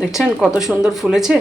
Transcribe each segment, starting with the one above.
দেখছেন কত সুন্দর ফুলেছে?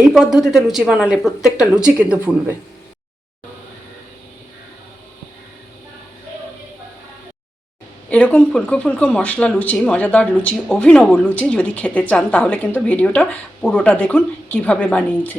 এই পদ্ধতিতে লুচি বানালে প্রত্যেকটা লুচি কিন্তু ফুলবে। এরকম ফুলকো ফুলকো মশলা লুচি, মজাদার লুচি, অভিনব লুচি যদি খেতে চান, তাহলে কিন্তু ভিডিওটা পুরোটা দেখুন কীভাবে বানিয়েছে।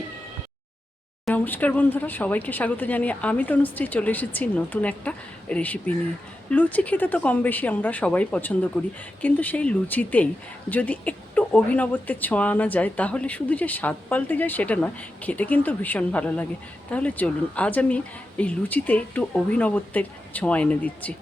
নমস্কার বন্ধুরা, সবাইকে স্বাগত জানিয়ে আমি তনুশ্রী চলে এসেছি নতুন একটা রেসিপি নিয়ে। লুচি খেতে তো কম বেশি আমরা সবাই পছন্দ করি, কিন্তু সেই লুচিতেই যদি একটু অভিনবত্বের ছোঁয়া আনা যায়, তাহলে শুধু যে স্বাদ পাল্টে যায় সেটা নয়, খেতে কিন্তু ভীষণ ভালো লাগে। তাহলে চলুন, আজ আমি এই লুচিতে একটু অভিনবত্বের ছোঁয়া এনে দিচ্ছি।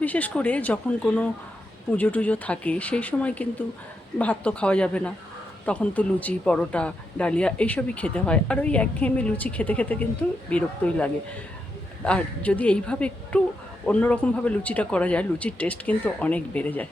বিশেষ করে যখন কোনো পুজো টুজো থাকে, সেই সময় কিন্তু ভাত তো খাওয়া যাবে না। তখন তো লুচি, পরোটা, ডালিয়া এইসবই খেতে হয়। আর ওই একঘেয়েমি লুচি খেতে খেতে কিন্তু বিরক্তই লাগে। আর যদি এইভাবে একটু অন্যরকমভাবে লুচিটা করা যায়, লুচির টেস্ট কিন্তু অনেক বেড়ে যায়।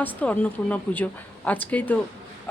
আজ তো অন্নপূর্ণা পুজো। আজকেই তো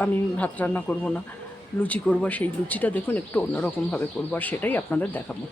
আমি ভাত রান্না করব না। লুচি করব, সেই লুচিটা দেখুন একটু অন্যরকমভাবে করব, আর সেটাই আপনাদের দেখাবো।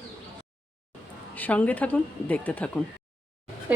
সঙ্গে থাকুন, দেখতে থাকুন।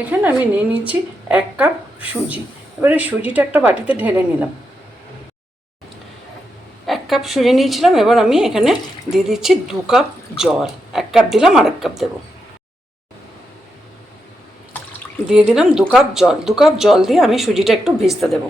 এখানে আমি নিয়ে নিচ্ছি এক কাপ সুজি। এবারে সুজিটা একটা বাটিতে ঢেলে নিলাম। এক কাপ সুজি নিয়েছিলাম, এবার আমি এখানে দিয়ে দিচ্ছি দু কাপ জল। এক কাপ দিলাম আর এক কাপ দেবো। দিয়ে দিলাম দু কাপ জল। দু কাপ জল দিয়ে আমি সুজিটা একটু ভিজতে দেবো।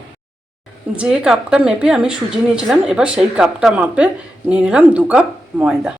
যে কাপটা মেপে আমি সুজি নিয়েছিলাম, এবার সেই কাপটা মাপে নিয়ে নিলাম দু কাপ ময়দা।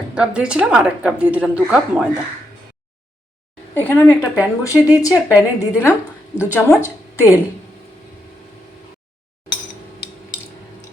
এক কাপ দিয়েছিলাম আর এক কাপ দিয়ে দিলাম দু কাপ ময়দা। এখানে আমি একটা প্যান বসিয়ে দিয়েছি, আর প্যানে দিয়ে দিলাম দু চামচ তেল।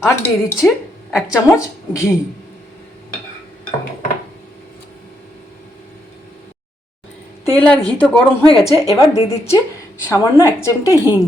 আর দিয়ে দিচ্ছি এক চামচ ঘি। তেল আর ঘি তো গরম হয়ে গেছে, এবার দিয়ে দিচ্ছি সামান্য এক চিমটে হিং।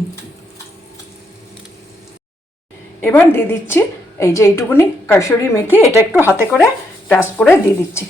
এবার দিয়ে দিচ্ছি এই যে এইটুকুনি কাসুরি মেথি, এটা একটু হাতে করে টাচ করে দিয়ে দিচ্ছি।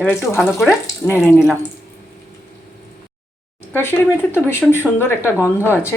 এবার একটু ভালো করে নেড়ে নিলাম। কাশুরি মেথির তো ভীষণ সুন্দর একটা গন্ধ আছে।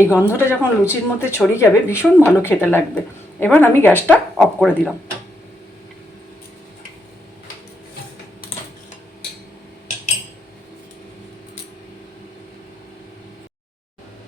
এই গন্ধটা যখন লুচির মধ্যে ছড়িয়ে যাবে, ভীষণ ভালো খেতে লাগবে। এবার আমি গ্যাসটা অফ করে দিলাম।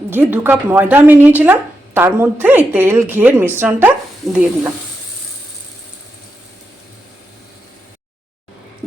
যে দু কাপ ময়দা আমি নিয়েছিলাম, তার মধ্যে এই তেল, ঘিয়ের মিশ্রণটা দিয়ে দিলাম।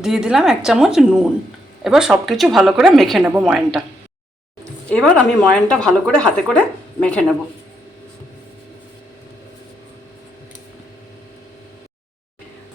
দিয়ে দিলাম এক চামচ নুন। এবার সব কিছু ভালো করে মেখে নেব ময়নটা। এবার আমি ময়নটা ভালো করে হাতে করে মেখে নেব।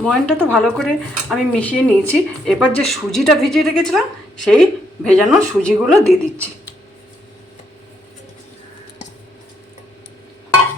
ময়নটা তো ভালো করে আমি মিশিয়ে নিয়েছি। এবার যে সুজিটা ভিজিয়ে রেখেছিলাম, সেই ভেজানো সুজিগুলো দিয়ে দিচ্ছি।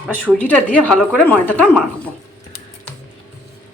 বা সুজিটা দিয়ে ভালো করে ময়দাটা মাখবো।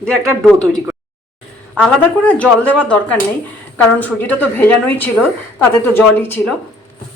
দিয়ে একটা ডো তৈরি করে। আলাদা করে জল দেওয়ার দরকার নেই, কারণ সুজিটা তো ভেজানোই ছিল, তাতে তো জলই ছিল।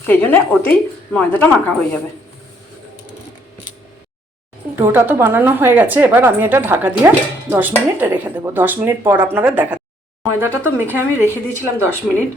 সেই জন্যে ওতেই ময়দাটা মাখা হয়ে যাবে। ডোটা তো বানানো হয়ে গেছে, এবার আমি এটা ঢাকা দিয়ে দশ মিনিট রেখে দেবো। দশ মিনিট পর আপনাদের দেখা ময়দাটা তো মেখে আমি রেখে দিয়েছিলাম দশ মিনিট,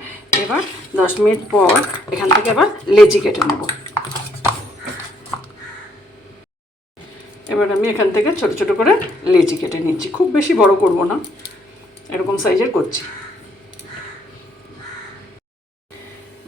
এবার দশ মিনিট পর এখান থেকে এবার লেচি কেটে নেব। এবার আমি এখান থেকে ছোট ছোট করে লেচি কেটে নিচ্ছি। খুব বেশি বড় করব না। এরকম সাইজের করছি।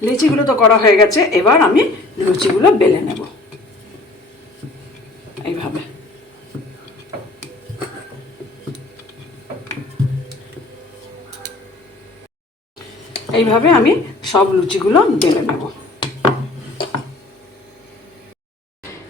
লিচিগুলো তো করা হয়ে গেছে। এবার আমি লুচিগুলো বেলে নেব। এইভাবে। এইভাবে আমি সব লুচিগুলো বেলে নেব।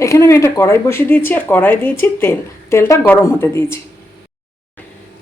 এখানে আমি একটা কড়াই বসিয়ে দিয়েছি, আর কড়াই দিয়েছি তেল। তেলটা গরম হতে দিয়েছি।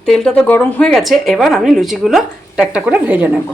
তেলটা তো গরম হয়ে গেছে, এবার আমি লুচিগুলো একটা করে ভেজে নেব।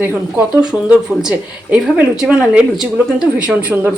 দেখুন, কত সুন্দর ফুলছে। এইভাবে লুচি বানালে লুচিগুলো কিন্তু ভীষণ সুন্দর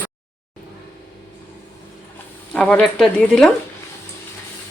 আবার একটা দিয়ে দিলাম।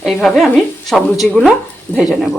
এইভাবে আমি সব লুচিগুলো ভেজে নেব।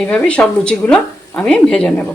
এইভাবেই সব লুচিগুলো আমি ভেজে নেব।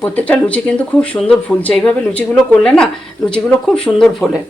প্রত্যেকটা লুচি কিন্তু খুব সুন্দর ফুলছে। এইভাবে লুচিগুলো করলে না, লুচিগুলো খুব সুন্দর ফোলে।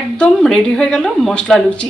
একদম রেডি হয়ে গেল মশলা লুচি।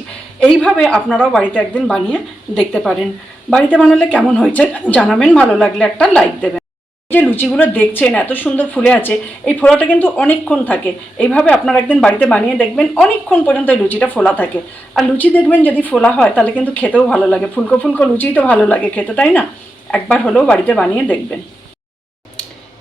এইভাবে আপনারাও বাড়িতে একদিন বানিয়ে দেখতে পারেন। বাড়িতে বানালে কেমন হয়েছে জানাবেন, ভালো লাগলে একটা লাইক দেবেন। যে লুচিগুলো দেখছেন, এত সুন্দর ফুলে আছে, এই ফোলাটা কিন্তু অনেকক্ষণ থাকে। এইভাবে আপনারা একদিন বাড়িতে বানিয়ে দেখবেন, অনেকক্ষণ পর্যন্ত এই লুচিটা ফোলা থাকে। আর লুচি দেখবেন যদি ফোলা হয়, তাহলে কিন্তু খেতেও ভালো লাগে। ফুলকো ফুলকো লুচিই তো ভালো লাগে খেতে, তাই না? একবার হলেও বাড়িতে বানিয়ে দেখবেন।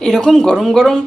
এরকম গরম গরম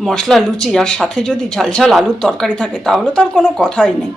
মশলা, লুচি আর সাথে যদি ঝালঝাল আলুর তরকারি থাকে, তাহলে তার কোনো কথাই নেই।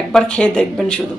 একবার খেয়ে দেখবেন শুধু।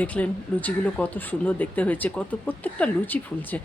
দেখলেন লুচিগুলো কত সুন্দর দেখতে হয়েছে, কত প্রত্যেকটা লুচি ফুলছে।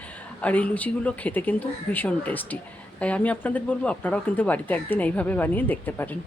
আর এই লুচিগুলো খেতে কিন্তু ভীষণ টেস্টি তাই আমি আপনাদের বলব, আপনারাও কিন্তু বাড়িতে একদিন এইভাবে বানিয়ে দেখতে পারেন।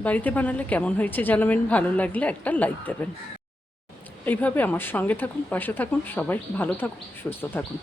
বাড়িতে বানালে কেমন হয়েছে জানাবেন, ভালো লাগলে একটা লাইক দেবেন। এইভাবে আমার সঙ্গে থাকুন, পাশে থাকুন, সবাই ভালো থাকুন, সুস্থ থাকুন।